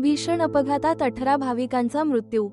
भीषण अपघातात अठरा भाविकांचा मृत्यू.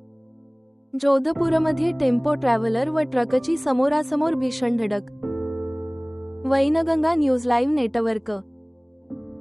जोधपूरमध्ये टेम्पो ट्रॅव्हलर व ट्रकची समोरासमोर भीषण धडक. Wainganga news live network.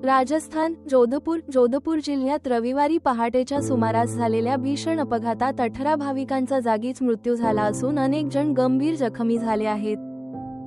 Rajasthan Jodhpur Jodhpur जिल्ह्यात रविवारी पहाटेच्या सुमारास झालेल्या भीषण अपघातात अठरा भाविकांचा जागीच मृत्यू झाला असून अनेक जण गंभीर जखमी झाले आहेत.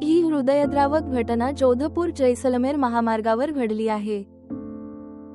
ही हृदयद्रावक घटना जोधपूर जैसलमेर महामार्गावर घडली आहे.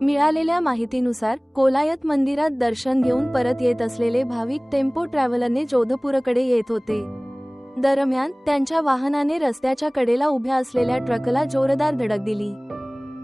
मिळालेल्या माहितीनुसार कोलायत मंदिरात दर्शन घेऊन परत येत असलेले भाविक टेम्पो ट्रॅव्हलरने जोधपूरकडे येत होते. दरम्यान त्यांच्या वाहनाने रस्त्याच्या कडेला उभ्या असलेल्या ट्रकला जोरदार धडक दिली.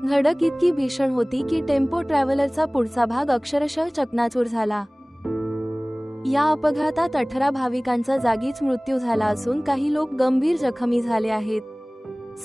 धडक इतकी भीषण होती की टेम्पो ट्रॅव्हलरचा पुढचा भाग अक्षरशः चकनाचूर झाला. या अपघातात अठरा भाविकांचा जागीच मृत्यू झाला असून काही लोक गंभीर जखमी झाले आहेत.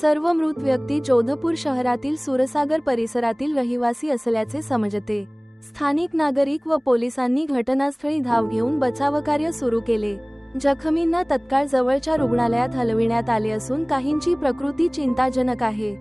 सर्व मृत व्यक्ती जोधपूर शहरातील सुरसागर परिसरातील रहिवासी असल्याचे समजते. स्थानिक नागरिक व पोलिसांनी घटनास्थळी धाव घेऊन बचावकार्य सुरू केले. जखमींना तत्काळ जवळच्या रुग्णालयात हलविण्यात आले असून काहींची प्रकृती चिंताजनक आहे.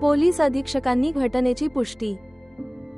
पोलीस अधीक्षकांनी घटनेची पुष्टी.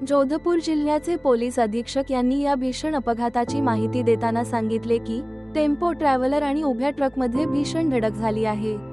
जोधपूर जिल्ह्याचे पोलीस अधीक्षक यांनी या भीषण अपघाताची माहिती देताना सांगितले की टेम्पो ट्रॅव्हलर आणि उभ्या ट्रकमध्ये भीषण धडक झाली आहे.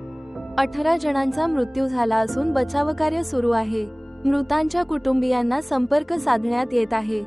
अठरा जणांचा मृत्यू झाला असून बचावकार्य सुरू आहे. मृतांच्या कुटुंबियांना संपर्क साधण्यात येत आहे.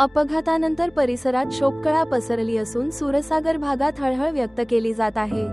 अपघातानंतर परिसरात शोककळा पसरली असून सुरसागर भागात हळहळ व्यक्त केली जात आहे.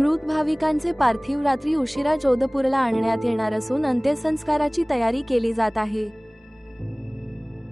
मृत भाविकांचे पार्थिव रात्री उशिरा जोधपूरला आणण्यात येणार असून अंत्यसंस्काराची तयारी केली जात आहे.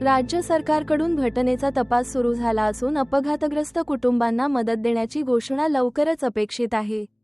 राज्य सरकारकडून घटनेचा तपास सुरू झाला असून अपघातग्रस्त कुटुंबांना मदत देण्याची घोषणा लवकरच अपेक्षित आहे.